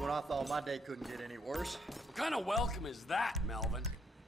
when I thought my day couldn't get any worse. What kind of welcome is that, Melvin?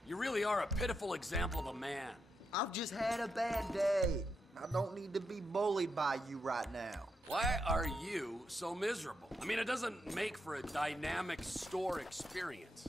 You really are a pitiful example of a man. I've just had a bad day. I don't need to be bullied by you right now. Why are you so miserable? I mean, it doesn't make for a dynamic store experience.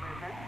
Vancouver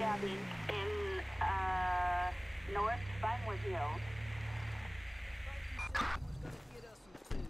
stabbing in uh, North Vinewood Hills. get us some food.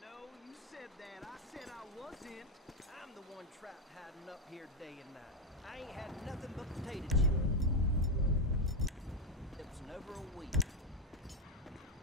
No, you said that. I said I wasn't. I'm the one trapped hiding up here day and night. I ain't had nothing but potato chips. It's in a week.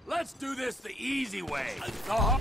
Let's do this the easy way. The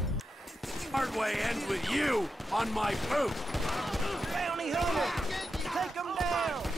hard way ends with you on my boot. Bounty hunter! Take him down!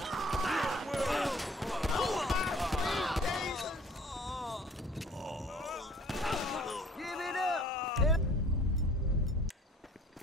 Give it up! It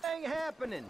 ain't happening.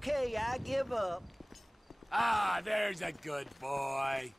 Okay, okay, I give up. Ah, there's a good boy.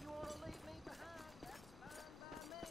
You wanna leave me behind? That's fine by me.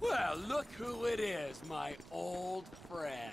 Well, look who it is, my old friend.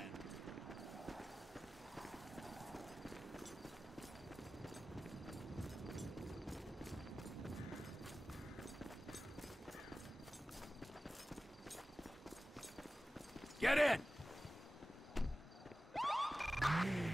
Get in!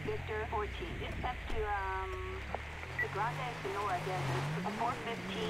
Victor 14. Dispatch to, um, the Grand Senora Desert, a 415.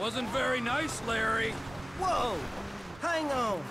Wasn't very nice, Larry. Whoa! Hang on.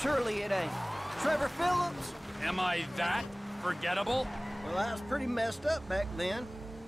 Surely it ain't. Trevor Phillips? Am I that forgettable? Well, I was pretty messed up back then.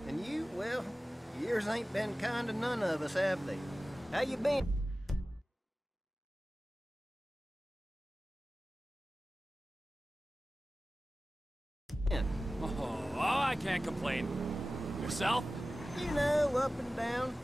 And you, well, years ain't been kind to none of us, have they? How you been? Oh, I can't complain. Yourself? You know, up and down.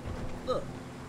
Look,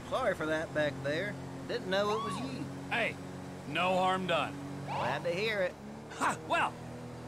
sorry for that back there. Didn't know it was you. Hey, no harm done. Glad to hear it. Ha! Well,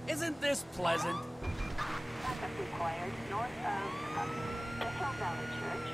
isn't this pleasant? Backup required north of the Hill Valley Church.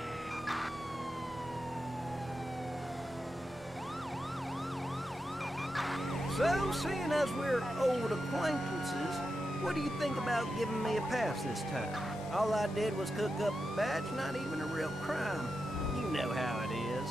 So, seeing as we're old acquaintances, what do you think about giving me a pass this time? All I did was cook up a badge, not even a real crime. You know how it is.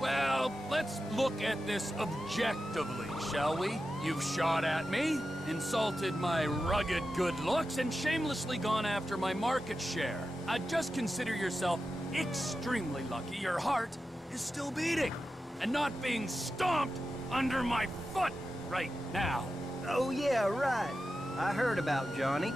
Well, let's look at this objectively, shall we? You've shot at me, insulted my rugged good looks, and shamelessly gone after my market share. I'd just consider yourself extremely lucky your heart is still beating and not being stomped under my foot right now. Oh, yeah, right. I heard about Johnny.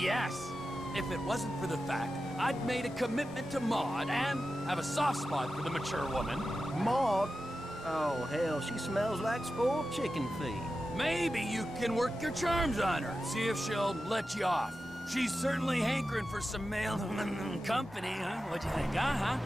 Yes. If it wasn't for the fact I'd made a commitment to Maude and have a soft spot for the mature woman, Maude? Oh, hell, she smells like spoiled chicken feed. maybe you can work your charms on her, see if she'll let you off. She's certainly hankering for some male company, huh? What you think, huh?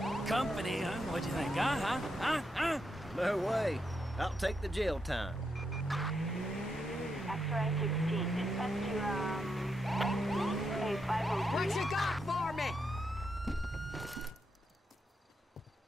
huh? Company, huh? What you think, huh? Huh? Huh? Huh? No way. I'll take the jail time. X-ray 16. Dispatch to, a 503. What you got for me?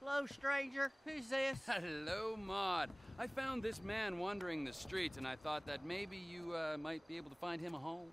Hello, stranger. Who's this? Hello, Maude. I found this man wandering the streets, and I thought that maybe you uh, might be able to find him a home.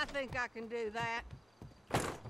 I think I can do that.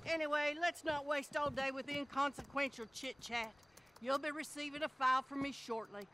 Anyway, let's not waste all day with inconsequential chit chat. You'll be receiving a file from me shortly.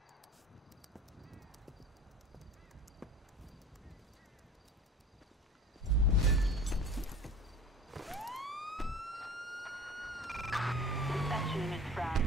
Dispatch units from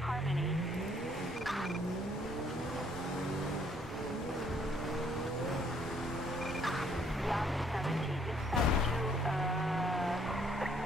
Harmony. Yacht 17. Dispatch to, uh,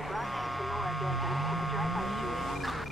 Grand Senora Desert for the drive-by shooting.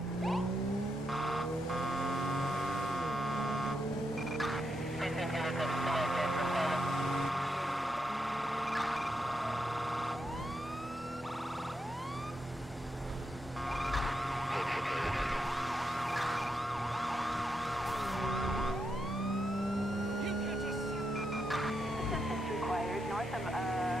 Assistance required north of, uh,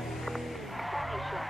Sandy Shore.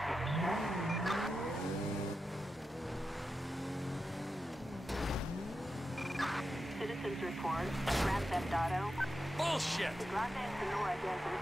Citizens report a Grand Theft Auto, Bullshit! the Grand Senora Desert.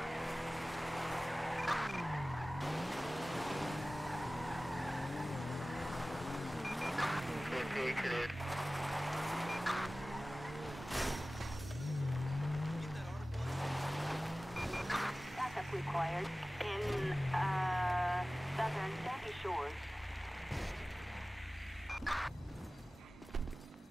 Backup